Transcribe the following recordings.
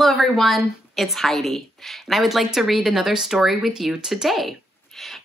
Hello everyone, it's Heidi, and I would like to read another story with you today.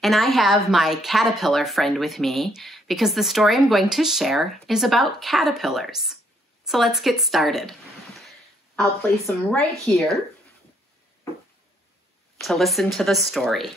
And I have my caterpillar friend with me because the story I'm going to share is about caterpillars. So let's get started. I'll place them right here to listen to the story.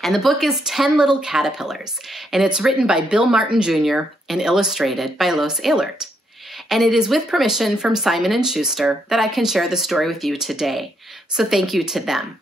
And the book is 10 Little Caterpillars, and it's written by Bill Martin Jr. and illustrated by Lois Ehlert. And it is with permission from Simon & Schuster that I can share the story with you today. So thank you to them.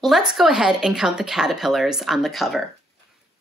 Well, let's go ahead and count the caterpillars on the cover.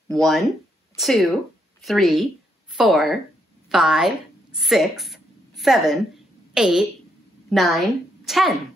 One, two, three, four, five, six, seven, eight, nine, ten.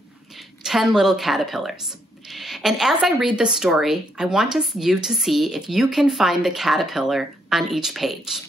Ten little caterpillars. And as I read the story, I want you to see if you can find the caterpillar on each page.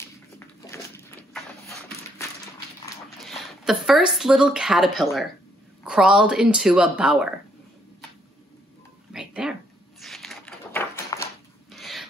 The first little caterpillar crawled into a bower. Right there.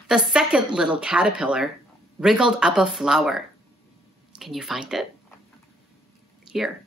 The second little caterpillar wriggled up a flower. Can you find it? Here.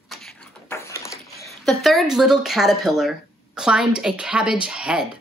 The third little caterpillar climbed a cabbage head.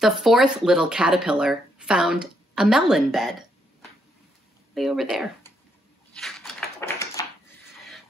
The fourth little caterpillar found a melon bed. Way over there.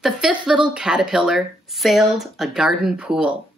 The fifth little caterpillar sailed a garden pool.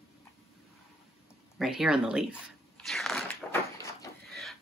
Right here on the leaf.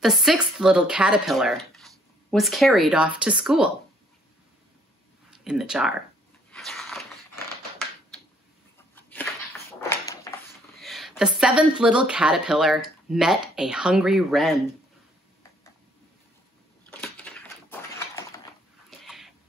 The sixth little caterpillar was carried off to school in the jar. The seventh little caterpillar met a hungry wren.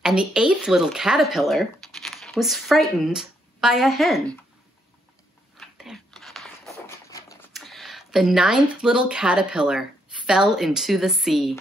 And the eighth little caterpillar was frightened by a hen. There. The ninth little caterpillar fell into the sea.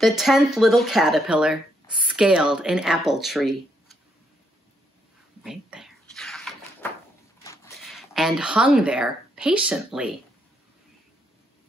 The tenth little caterpillar scaled an apple tree. Right there and hung there patiently.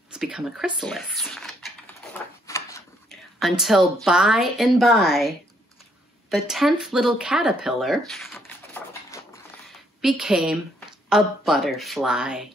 It's become a chrysalis. Until by and by, the tenth little caterpillar became a butterfly.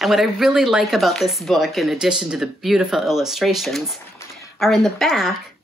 And what I really like about this book, in addition to the beautiful illustrations, are in the back,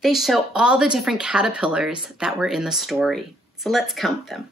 they show all the different caterpillars that were in the story. So let's count them.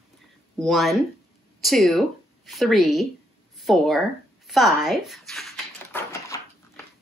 One, two, three, four, five,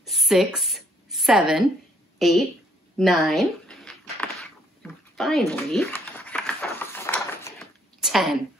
six, seven, eight, nine, and finally, 10.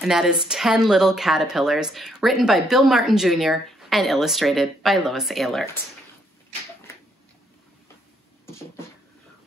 And that is 10 Little Caterpillars, written by Bill Martin Jr. and illustrated by Lois Ehlert.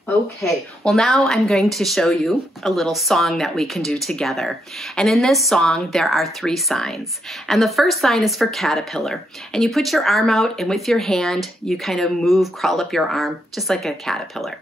Okay, well now I'm going to show you a little song that we can do together. And in this song, there are three signs. And the first sign is for caterpillar. And you put your arm out and with your hand, you kind of move, crawl up your arm, just like a caterpillar.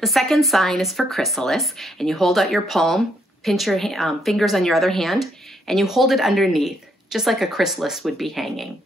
The second sign is for chrysalis. And you hold out your palm, pinch your um, fingers on your other hand, and you hold it underneath, just like a chrysalis would be hanging.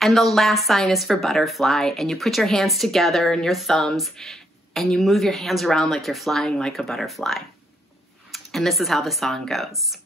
And the last sign is for butterfly, and you put your hands together and your thumbs, and you move your hands around like you're flying like a butterfly. And this is how the song goes.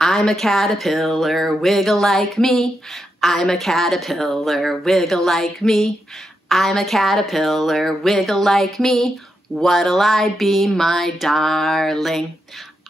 I'm a caterpillar, wiggle like me. I'm a caterpillar, wiggle like me. I'm a caterpillar, wiggle like me. What'll I be, my darling?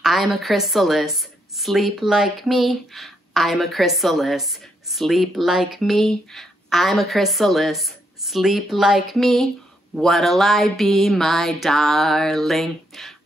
I'm a chrysalis, sleep like me. I'm a chrysalis, sleep like me. I'm a chrysalis, sleep like me. What'll I be, my darling?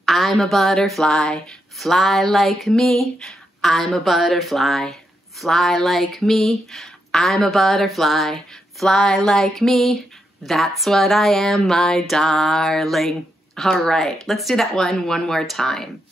I'm a butterfly, fly like me. I'm a butterfly, fly like me. I'm a butterfly, fly like me. That's what I am, my darling. All right, let's do that one one more time.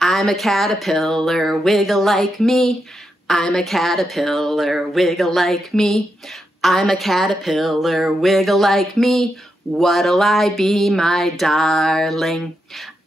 I'm a caterpillar, wiggle like me. I'm a caterpillar, wiggle like me. I'm a caterpillar, wiggle like me. What'll I be, my darling?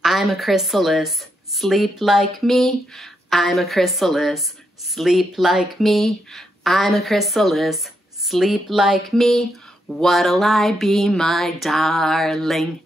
I'm a chrysalis, sleep like me. I'm a chrysalis, sleep like me. I'm a chrysalis, sleep like me. What'll I be, my darling?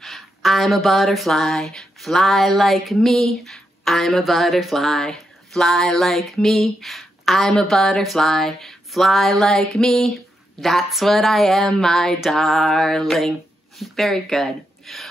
I'm a butterfly, fly like me. I'm a butterfly, fly like me. I'm a butterfly, fly like me. That's what I am, my darling. Very good.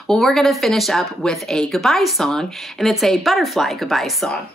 Well, we're going to finish up with a goodbye song, and it's a butterfly goodbye song.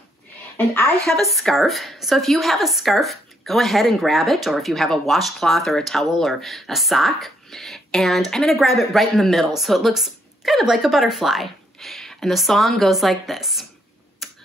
And I have a scarf, so if you have a scarf, go ahead and grab it, or if you have a washcloth or a towel or a sock. And I'm going to grab it right in the middle so it looks kind of like a butterfly. And the song goes like this.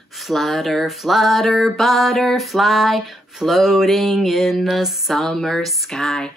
Flutter, flutter, butterfly, floating in the summer sky,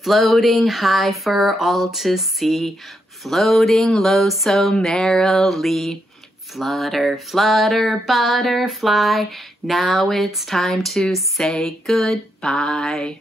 floating high for all to see, floating low so merrily. Flutter, flutter, butterfly, now it's time to say goodbye.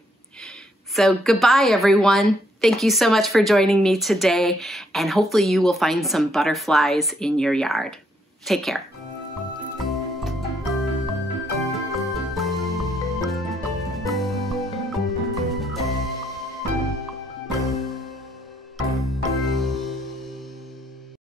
So goodbye, everyone. Thank you so much for joining me today, and hopefully you will find some butterflies in your yard. Take care.